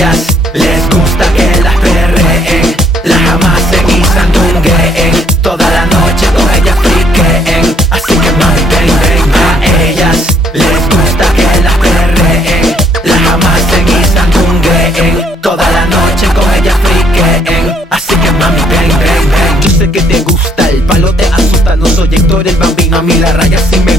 ellas. Les gusta que las perreen, las jamás y sandungueen, toda la noche con ellas friqueen, así que mami ven ven a ellas. Les gusta que las perreen, las jamás y sandungueen, toda la noche con ellas friqueen, así que mami ven ven ven. Yo sé que te gusta el palo te asusta, no soy Héctor el bambino, a mí la raya sí me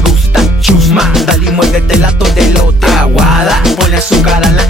gusta. Chusma, dale y muévete la de lote aguada, ponle azúcar a la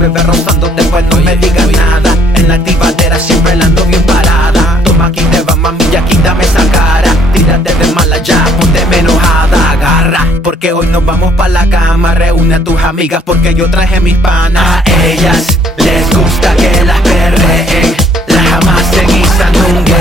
me ves rozándote pues no me digas nada. En la activadera siempre la ando bien parada. Toma aquí te va mami y aquí dame esa cara. Tírate de mala ya, ponte enojada, agarra. Porque hoy nos vamos pa' la cama, reúne a tus amigas porque yo traje mis panas. A ellas les gusta que las perreen, las jamás se guisan nungueen.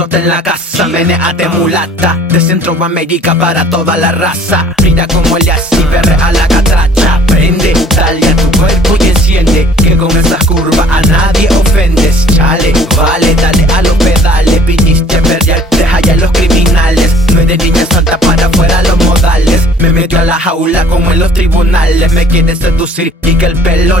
En la casa, meneate mulata, de Centroamérica para toda la raza. Mira como le así perre a la catracha, prende, dale a tu cuerpo y enciende, que con esas curvas a nadie ofendes. Chale, vale, dale a los pedales, viniste a perrear, deja ya los criminales. No eres niña santa para afuera los modales. Me metió a la jaula como en los tribunales. Me quiere seducir y que el pelo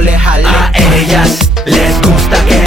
le jale. A ellas les gusta que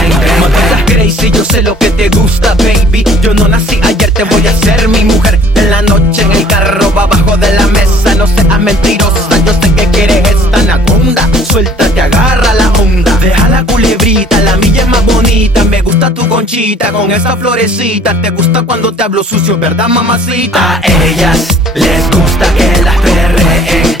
sé lo que te gusta, baby. Yo no nací ayer, te voy a ser mi mujer. En la noche en el carro, va abajo de la mesa. No seas mentirosa, yo sé que quieres esta anaconda. Suéltate, agarra la onda. Deja la culebrita, la milla es más bonita. Me gusta tu conchita con esa florecita. Te gusta cuando te hablo sucio, ¿verdad, mamacita? A ellas les gusta que las perreen.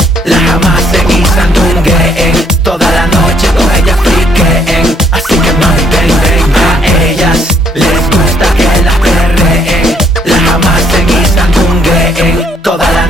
Les gusta que la perreen La jamás en y sangungeen Toda la